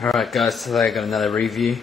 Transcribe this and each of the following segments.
Alright guys, today I got another review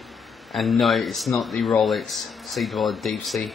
and no, it's not the Rolex Sea Dweller Deep Sea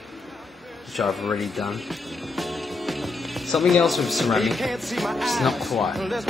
which I've already done. Something else with ceramic, it's not quite. It's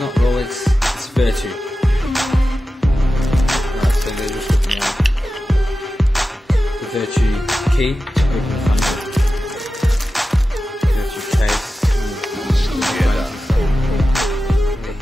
not Rolex, it's Vertu. Right, so they're just looking at the Vertu key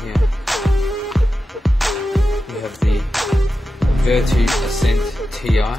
here. We have the Vertu Ascent TI.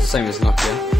Same as Nokia.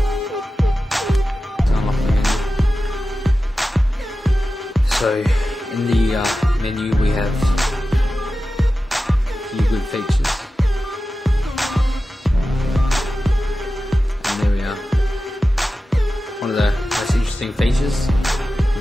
So in the uh, menu we have a few good features. And there we are. One of the most interesting features,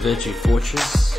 Vertu Fortress,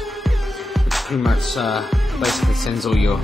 which pretty much uh, basically sends all your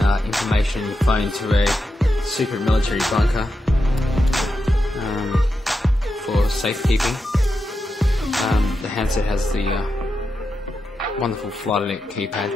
uh, information in your phone to a secret military bunker um, for safekeeping. Um, the handset has the uh, wonderful flight deck keypad,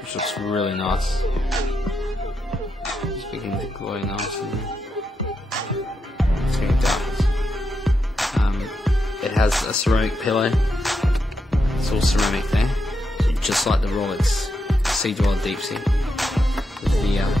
which looks really nice. It's beginning to glow nicely. It's getting dark. Um, it has a ceramic pillow. It's all ceramic there, just like the Rolex Sea Dweller Deep Sea with the uh,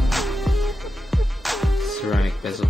ceramic bezel.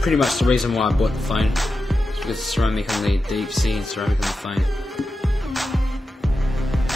Pretty much the reason why I bought the phone. It's because ceramic on the deep sea and ceramic on the phone.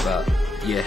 But yeah,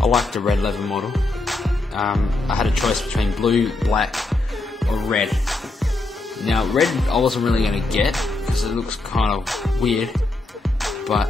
I like the red leather model. Um, I had a choice between blue, black, or red. Now, red I wasn't really going to get because it looks kind of weird, but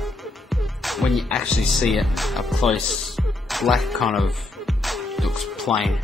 when you actually see it up close, black kind of looks plain.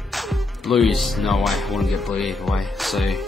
Blue is no way, I wouldn't get blue either way, so I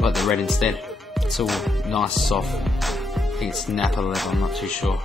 got the red instead. It's all nice, soft. I think it's Napa leather, I'm not too sure.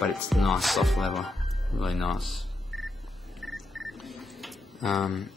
But it's nice, soft leather. Really nice. Um,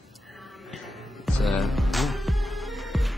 it's a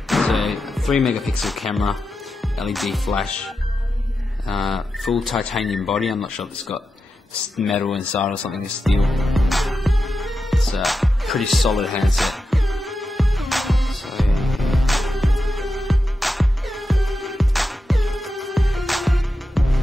3 megapixel camera, LED flash, uh, full titanium body. I'm not sure if it's got metal inside or something, steel. Pretty solid handset. So,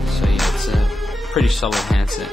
so yeah, it's a pretty solid handset.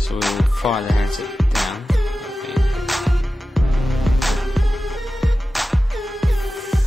So we'll fire the handset down.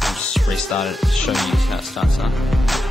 I'll just restart it to show you how it starts up.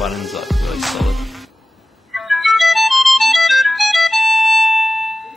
Button's like really solid.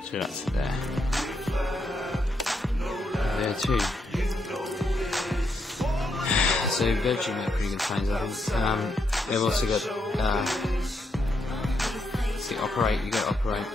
So that's there. There too. So Vertu make pretty good phones, I think. Um, they've also got uh, see operate. You go operate,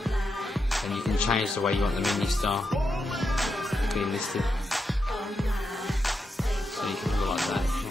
and you can change the way you want the menu style to be listed. So you can do like that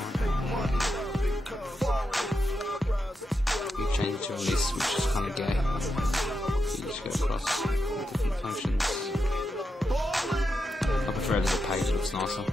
looks nicer.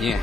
yeah.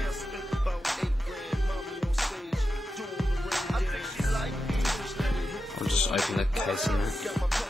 I'll just open the case in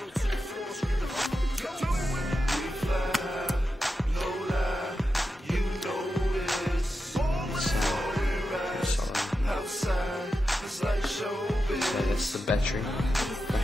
battery,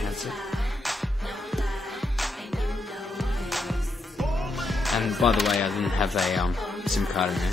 handset. And by the way, I didn't have a um, SIM card in there.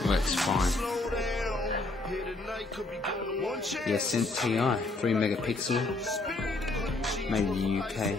It works fine. Yeah, Cent TI, 3 megapixel, made in the UK.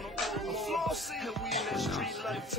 Nice.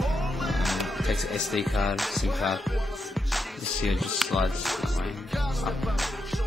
Um, takes an SD card, SIM card. This here just slides that way. Up.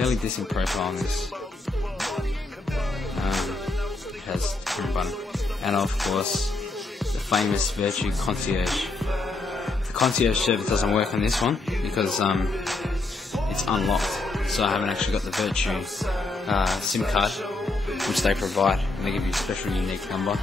Fairly decent profile on this. Um, it has different button. And of course, the famous Vertu Concierge. The concierge service doesn't work on this one because um, it's unlocked. So I haven't actually got the Vertu uh, SIM card, which they provide, and they give you a special unique number,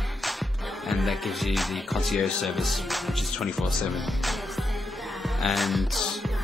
and that gives you the concierge service, which is 24/7. And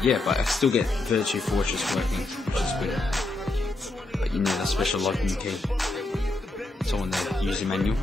yeah, but I still get Vertu Fortress working, which is good. But you need a special locking key. It's in the user manual.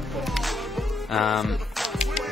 Um,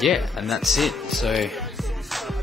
yeah, and that's it. So,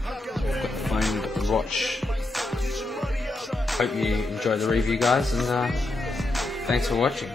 got the phone, got the watch. Hope you enjoyed the review, guys, and uh, thanks for watching.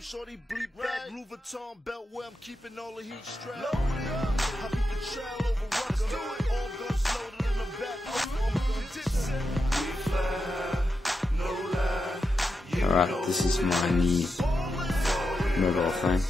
Shorty bleep. Louis Vuitton belt where I'm keeping all the heat strapped. Alright, this is my new mobile phone.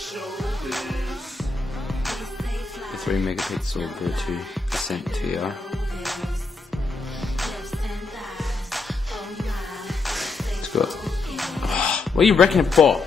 You. The 3 megapixel Vertu Ascent TR. It's got. What are you wrecking it for?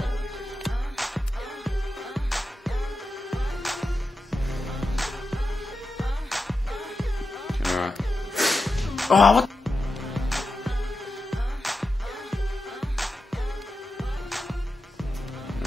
Oh, what?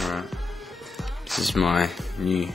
Alright. This is my new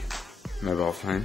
mobile phone.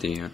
The